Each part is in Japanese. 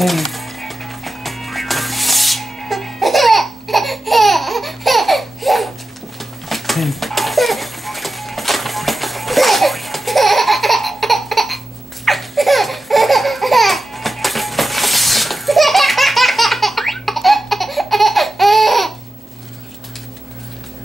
うん。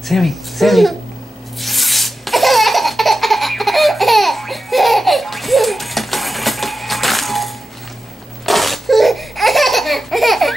セミセミ Hey!